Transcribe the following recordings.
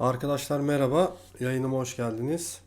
Arkadaşlar merhaba, yayınıma hoş geldiniz.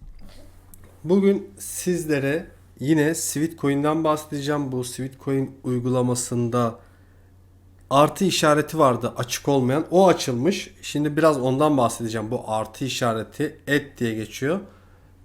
Bugün sizlere yine Sweetcoin'den bahsedeceğim. Bu Sweetcoin uygulamasında artı işareti vardı açık olmayan. O açılmış. Şimdi biraz ondan bahsedeceğim. Bu artı işareti et diye geçiyor.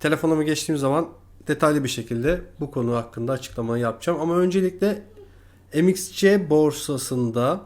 Telefonuma geçtiğim zaman detaylı bir şekilde bu konu hakkında açıklamayı yapacağım. Ama öncelikle MXC borsasında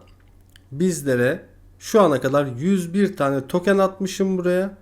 bizlere şu ana kadar 101 tane token atmışım buraya.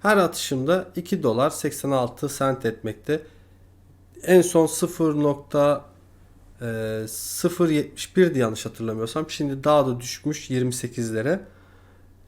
Her atışımda 2 dolar 86 sent etmekte. En son 0.071 diye yanlış hatırlamıyorsam. Şimdi daha da düşmüş 28'lere.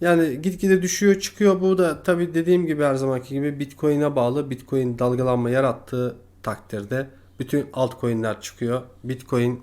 Yani gitgide düşüyor çıkıyor. Bu da tabi dediğim gibi her zamanki gibi Bitcoin'e bağlı. Bitcoin dalgalanma yarattığı takdirde bütün altcoin'ler çıkıyor. Bitcoin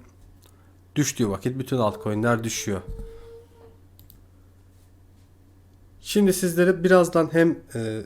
düştüğü vakit bütün altcoin'ler düşüyor. Şimdi sizlere birazdan hem e,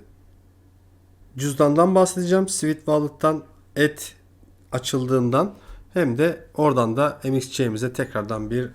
cüzdandan bahsedeceğim. Sweet Wallet'tan et açıldığından hem de oradan da MXC'mize tekrardan bir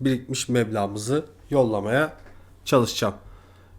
birikmiş meblağımızı yollamaya çalışacağım.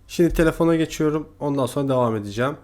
Şimdi telefona geçiyorum. Ondan sonra devam edeceğim.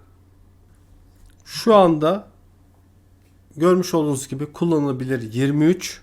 Şu anda görmüş olduğunuz gibi kullanılabilir 23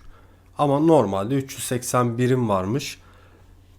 ama normalde 380 birim varmış.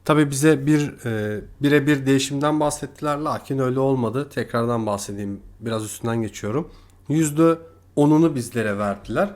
Tabi bize bir e, birebir değişimden bahsettiler lakin öyle olmadı. Tekrardan bahsedeyim. Biraz üstünden geçiyorum. %10'unu bizlere verdiler.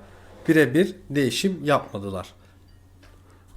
Birebir değişim yapmadılar.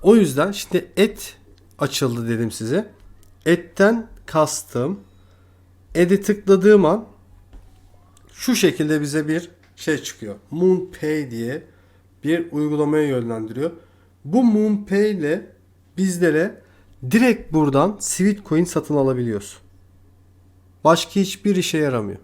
O yüzden şimdi et açıldı dedim size. Etten kastım Ed'i tıkladığım an şu şekilde bize bir şey çıkıyor. MoonPay diye bir uygulamaya yönlendiriyor. Bu MoonPay ile bizlere direkt buradan Sweetcoin satın alabiliyorsun. Başka hiçbir işe yaramıyor.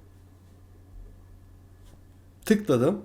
Tıkladım.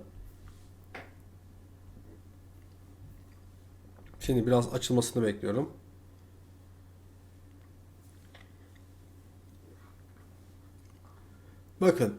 Şimdi biraz açılmasını bekliyorum. Bakın.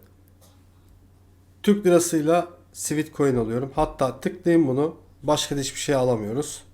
Türk lirasıyla Sweetcoin alıyorum. Hatta tıklayayım bunu. Başka hiçbir şey alamıyoruz.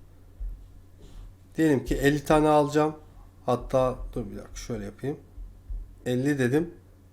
Diyelim ki 50 tane alacağım. Hatta dur bir dakika şöyle yapayım. 50 dedim.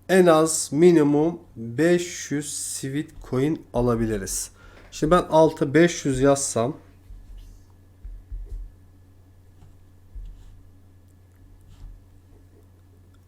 En az minimum 500 sweet coin alabiliriz. Şimdi ben altı 500 yazsam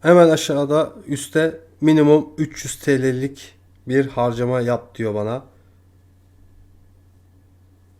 Hemen aşağıda üstte minimum 300 TL'lik bir harcama yap diyor bana.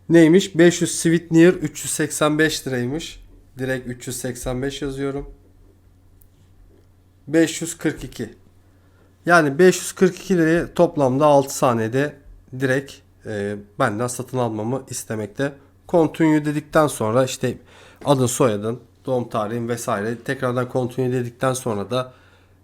Neymiş? 500 Sweetener 385 liraymış. Direkt 385 yazıyorum. 542. Yani 542 lirayı toplamda 6 saniyede direkt e, benden satın almamı istemekte. Continue dedikten sonra işte adın soyadın, doğum tarihin vesaire tekrardan continue dedikten sonra da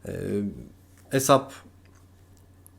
e, hesap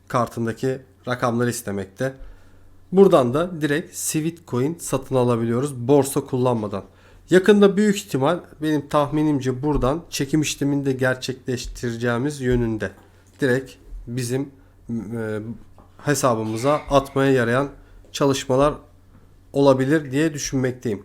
kartındaki rakamları istemekte. Buradan da direkt Sweetcoin satın alabiliyoruz borsa kullanmadan. Yakında büyük ihtimal benim tahminimce buradan çekim işlemini de gerçekleştireceğimiz yönünde. Direkt bizim e, hesabımıza atmaya yarayan çalışmalar olabilir diye düşünmekteyim.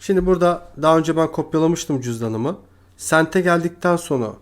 Şimdi burada daha önce ben kopyalamıştım cüzdanımı. Sente geldikten sonra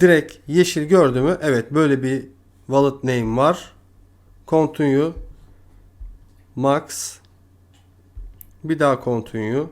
direkt yeşil gördü mü? Evet böyle bir wallet name var. Continue Max bir daha continue.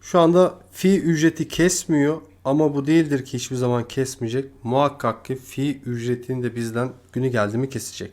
Şu anda fi ücreti kesmiyor ama bu değildir ki hiçbir zaman kesmeyecek. Muhakkak ki fi ücretini de bizden günü geldi mi kesecek.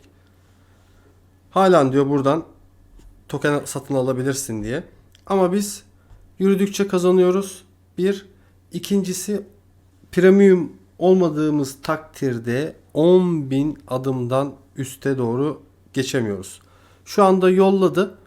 Halen diyor buradan token satın alabilirsin diye. Ama biz yürüdükçe kazanıyoruz. Bir. ikincisi premium olmadığımız takdirde 10.000 adımdan üste doğru geçemiyoruz. Şu anda yolladı.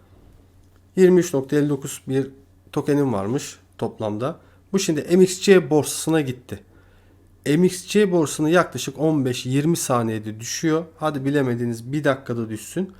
23.59 bir tokenim varmış toplamda. Bu şimdi MXC borsasına gitti. MXC borsasını yaklaşık 15-20 saniyede düşüyor. Hadi bilemediğiniz bir dakikada düşsün.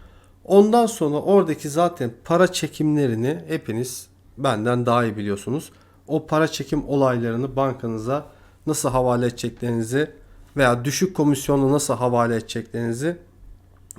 Ondan sonra oradaki zaten para çekimlerini hepiniz benden daha iyi biliyorsunuz. O para çekim olaylarını bankanıza nasıl havale edeceklerinizi veya düşük komisyonla nasıl havale edeceklerinizi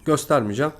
göstermeyeceğim.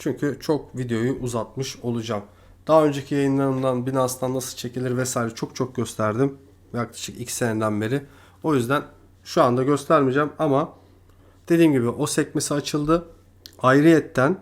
Çünkü çok videoyu uzatmış olacağım. Daha önceki yayınlarımdan Binance'dan nasıl çekilir vesaire çok çok gösterdim. Yaklaşık 2 seneden beri. O yüzden Şu anda göstermeyeceğim ama dediğim gibi o sekmesi açıldı. Ayrıyetten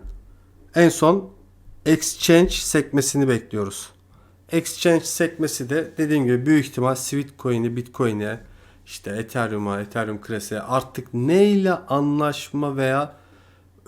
en son exchange sekmesini bekliyoruz. Exchange sekmesi de dediğim gibi büyük ihtimal Sweet Coin'i Bitcoin'e işte Ethereum'a, Ethereum Classic'e artık neyle anlaşma veya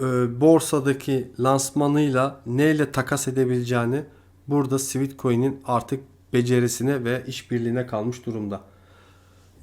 e, borsadaki lansmanıyla neyle takas edebileceğini burada Sweet Coin'in artık becerisine ve işbirliğine kalmış durumda.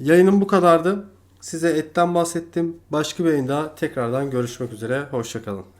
Yayınım bu kadardı. Size etten bahsettim. Başka bir yayında tekrardan görüşmek üzere. Hoşçakalın.